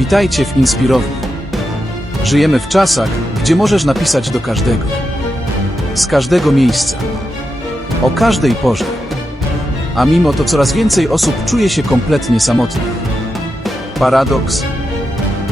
Witajcie w Inspirowni. Żyjemy w czasach, gdzie możesz napisać do każdego. Z każdego miejsca. O każdej porze. A mimo to coraz więcej osób czuje się kompletnie samotnych. Paradoks?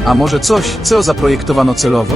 A może coś, co zaprojektowano celowo?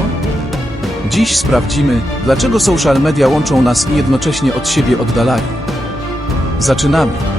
Dziś sprawdzimy, dlaczego social media łączą nas i jednocześnie od siebie oddalają. Zaczynamy.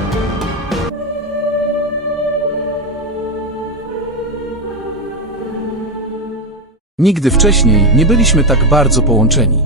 Nigdy wcześniej nie byliśmy tak bardzo połączeni.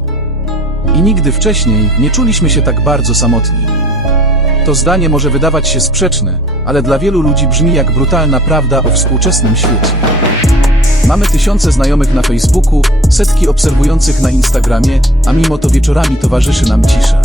I nigdy wcześniej nie czuliśmy się tak bardzo samotni. To zdanie może wydawać się sprzeczne, ale dla wielu ludzi brzmi jak brutalna prawda o współczesnym świecie. Mamy tysiące znajomych na Facebooku, setki obserwujących na Instagramie, a mimo to wieczorami towarzyszy nam cisza.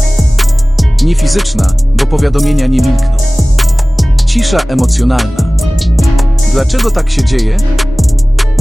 Nie fizyczna, bo powiadomienia nie milkną. Cisza emocjonalna. Dlaczego tak się dzieje?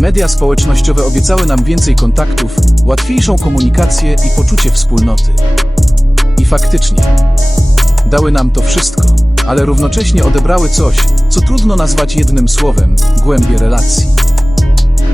Media społecznościowe obiecały nam więcej kontaktów, łatwiejszą komunikację i poczucie wspólnoty. I faktycznie, dały nam to wszystko, ale równocześnie odebrały coś, co trudno nazwać jednym słowem głębie relacji.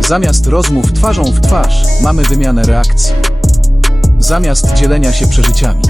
Zamiast rozmów twarzą w twarz, mamy wymianę reakcji. Zamiast dzielenia się przeżyciami,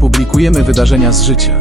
publikujemy wydarzenia z życia.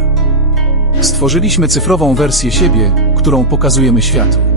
Stworzyliśmy cyfrową wersję siebie, którą pokazujemy światu.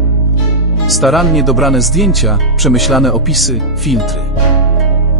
Starannie dobrane zdjęcia, przemyślane opisy, filtry.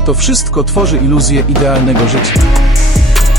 To wszystko tworzy iluzję idealnego życia.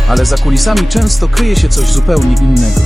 Ale za kulisami często kryje się coś zupełnie innego.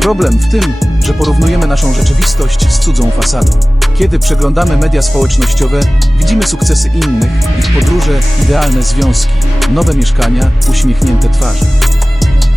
Problem w tym, że porównujemy naszą rzeczywistość z cudzą fasadą. Kiedy przeglądamy media społecznościowe, widzimy sukcesy innych, ich podróże, idealne związki, nowe mieszkania, uśmiechnięte twarze.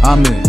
A my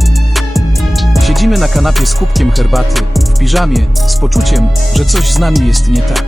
siedzimy na kanapie z kubkiem herbaty, piżamie, z poczuciem, że coś z nami jest nie tak.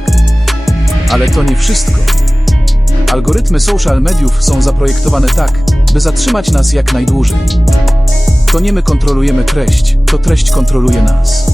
Ale to nie wszystko. Algorytmy social mediów są zaprojektowane tak, by zatrzymać nas jak najdłużej. To nie my kontrolujemy treść, to treść kontroluje nas.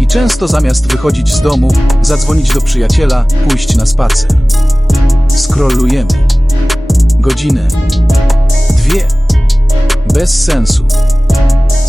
I często zamiast wychodzić z domu, zadzwonić do przyjaciela, pójść na spacer. Scrollujemy. Godzinę. Dwie. Bez sensu.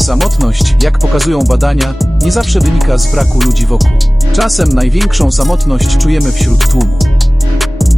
Samotność, jak pokazują badania, nie zawsze wynika z braku ludzi wokół. Czasem największą samotność czujemy wśród tłumu.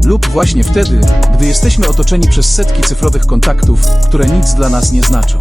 Lub właśnie wtedy, gdy jesteśmy otoczeni przez setki cyfrowych kontaktów, które nic dla nas nie znaczą.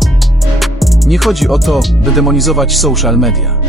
Nie chodzi o to, by demonizować social media.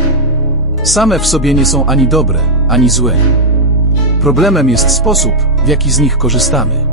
Same w sobie nie są ani dobre, ani złe. Problemem jest sposób, w jaki z nich korzystamy.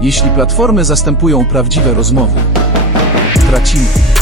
Jeśli platformy zastępują prawdziwe rozmowy, tracimy.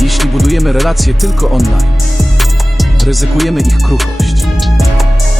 Jeśli budujemy relacje tylko online, ryzykujemy ich kruchość.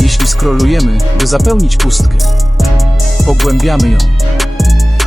Jeśli scrollujemy, by zapełnić pustkę, pogłębiamy ją.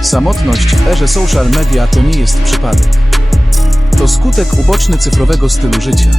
Samotność w erze social media to nie jest przypadek. To skutek uboczny cyfrowego stylu życia.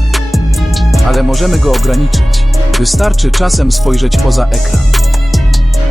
Ale możemy go ograniczyć. Wystarczy czasem spojrzeć poza ekran.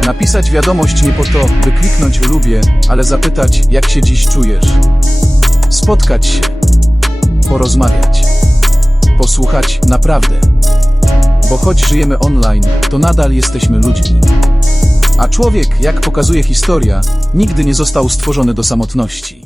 Napisać wiadomość nie po to, by kliknąć lubię, ale zapytać, jak się dziś czujesz. Spotkać się. Porozmawiać. Posłuchać naprawdę. Bo choć żyjemy online, to nadal jesteśmy ludźmi. A człowiek, jak pokazuje historia, nigdy nie został stworzony do samotności.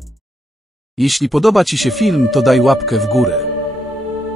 Jeśli podoba Ci się film, to daj łapkę w górę.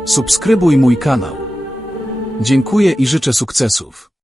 Subskrybuj mój kanał. Dziękuję i życzę sukcesów.